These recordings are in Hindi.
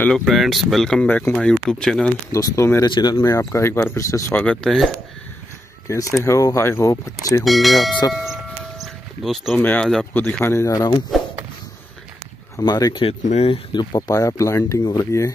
Hello friends welcome back my YouTube channel दोस्तों, मेरे चैनल में आपका एक बार फिर से स्वागत है। कैसे हो? आई होप अच्छे होंगे आप सब। दोस्तों, मैं आज आपको दिखाने जा रहा हूँ। हमारे खेत में जो पपाया प्लांटिंग हो रही है,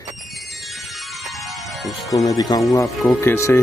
उसको मैं दिखाऊँगा आपको कैसे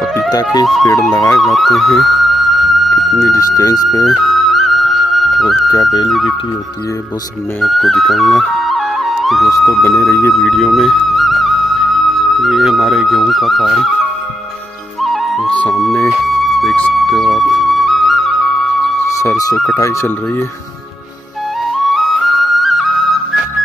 पपीता के पेड़ लगाए जाते हैं, कितनी डिस्टेंस पे और क्या वैलिडिटी होती है, वो सब मैं आपको दिखाऊँगा। तो दोस्तों, बने रहिए वीडियो में। ये हमारे गेहूँ का फार्म और सामने देख सकते हो आप, सरसों कटाई चल रही है।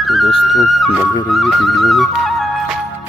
तो दोस्तों, बने रहिए वीडियो में।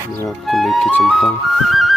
मैं आपको लेके चलता हूँ।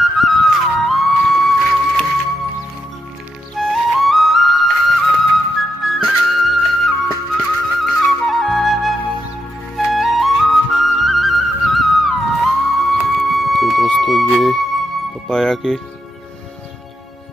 पपाया के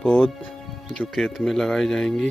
पौध जो खेत में लगाई जाएँगी,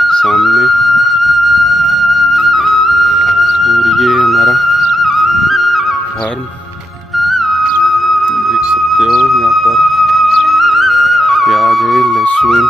सामने और ये हमारा फार्म, देख सकते हो यहाँ पर प्याज है, लहसुन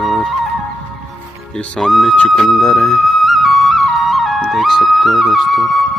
और ये सामने चुकंदर है। देख सकते हो दोस्तों।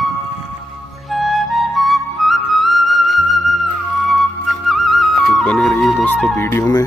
दोस्तों, वीडियो में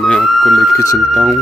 मैं आपको लेके चलता हूँ।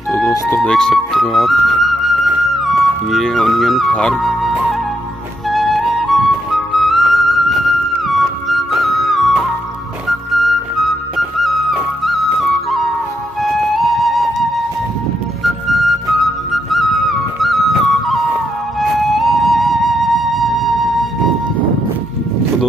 तो दोस्तों, देख सकते हो आप, ये ऑनियन फार्म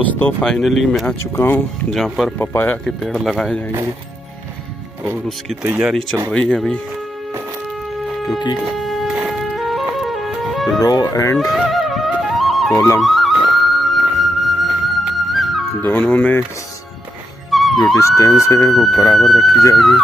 दोस्तों फाइनली मैं आ चुका हूँ, जहाँ पर पपाया के पेड़ लगाए जाएँगे। और उसकी तैयारी चल रही है अभी, क्योंकि रो एंड कॉलम दोनों में जो डिस्टेंस है, वो बराबर रखी जाएगी,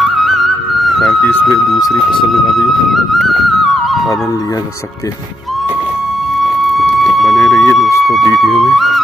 ताकि इसमें दूसरी फ़सल का भी उत्पादन लिया जा सके। बने रहिए दोस्तों वीडियो में।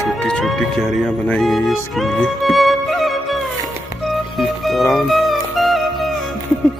छोटी छोटी क्यारियाँ बनाई गई है इसके लिए। आराम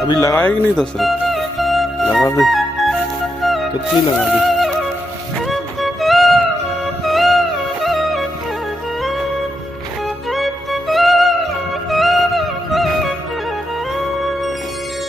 अभी लगाए कि नहीं दशरथ? लगा दे। कितनी लगा दे?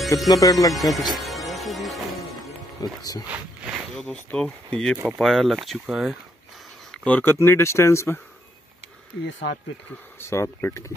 कितना पेड़ लग गया तुझे? अच्छा तो दोस्तों ये पपाया लग चुका है। और कितनी डिस्टेंस में? ये सात फीट की। सात फीट की।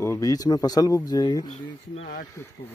और बीच में फ़सल उग जाएगी। बीच में आठ फीट को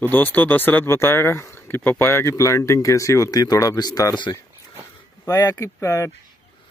तो दोस्तों दशरथ बताएगा कि पपाया की प्लांटिंग कैसी होती है थोड़ा विस्तार से। पपाया की प-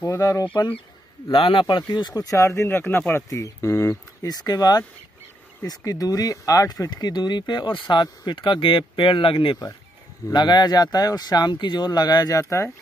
पौधा रोपण लाना पड़ती है उसको चार दिन रखना पड़ती है। हम्म, इसके बाद इसकी दूरी आठ फीट की दूरी पे और सात फीट का गैप पेड़ लगने पर। लगाया जाता है और शाम की ज़ोर लगाया जाता है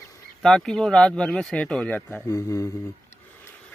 ताकि वो रात भर में सेट हो जाता है। हम्म, हम्म, हम्म।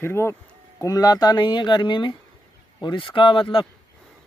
फिर वो कुमलाता नहीं है गर्मी में और इसका मतलब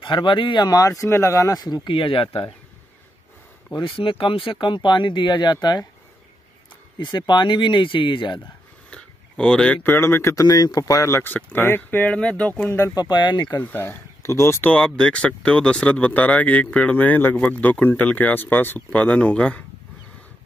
फरवरी या मार्च में लगाना शुरू किया जाता है। और इसमें कम से कम पानी दिया जाता है। इसे पानी भी नहीं चाहिए ज़्यादा। और एक पेड़ में कितने पपाया लग सकता है? एक पेड़ में दो कुंडल पपाया निकलता है। तो दोस्तों आप देख सकते हो दशरथ बता रहा है कि एक पेड़ में लगभग दो कुंटल के आसपास उत्पादन होगा।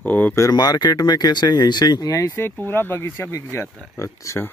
और फिर मार्केट में कैसे? यहीं से ही? यहीं से पूरा बगीचा बिक जाता है। अच्छा।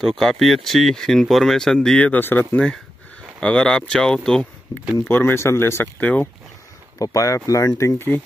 तो काफ़ी अच्छी इन्फॉर्मेशन दी है दशरथ ने। अगर आप चाहो तो इन्फॉर्मेशन ले सकते हो पपाया प्लांटिंग की।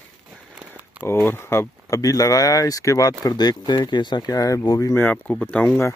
और अब अभी लगाया है इसके बाद फिर देखते हैं कैसा क्या है वो भी मैं आपको बताऊँगा।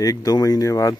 एक दो महीने बाद।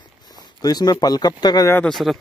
तो इसमें पल कब तक आ जाए दशरथ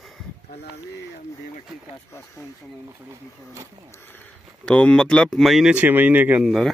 तो मतलब महीने छः महीने के अंदर।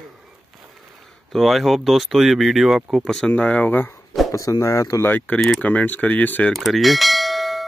तो आई होप दोस्तों ये वीडियो आपको पसंद आया होगा। तो पसंद आया तो लाइक करिए कमेंट्स करिए शेयर करिए।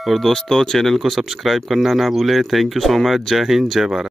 और दोस्तों चैनल को सब्सक्राइब करना ना भूले। थैंक यू सो मच जय हिंद जय भारत।